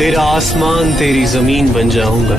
तेरा आसमान, तेरी ज़मीन बन जाऊँगा।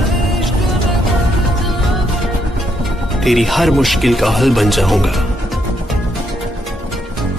तेरी हर मुश्किल का हल बन जाऊँगा।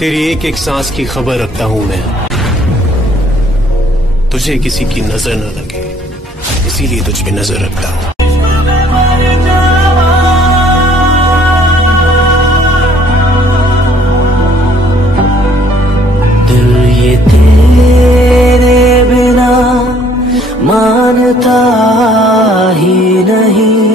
तेरी एक एक सांस की खबर रखता हूँ मैं। तुझे किसी की नज़र न लगे, इसीलिए तुझ पे नज़र रखता हूँ।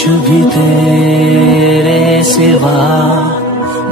कुछ भी तेरे सिवा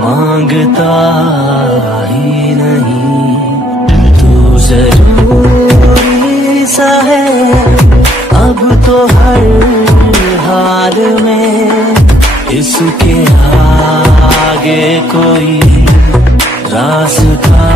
माँगता ही नहीं। तू ज़रूरी सा है, अब तो हर हाल में इसके आगे कोई रास्ता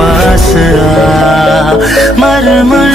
पास आ। मर मर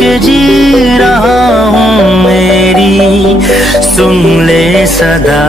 के जी रहा हूँ मेरी। सुन ले सदा।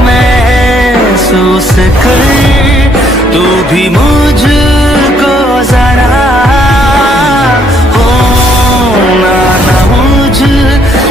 महसूस कर, तू भी मुझ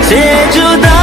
से जुदा।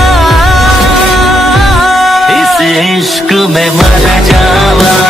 इस इश्क में मर जावा।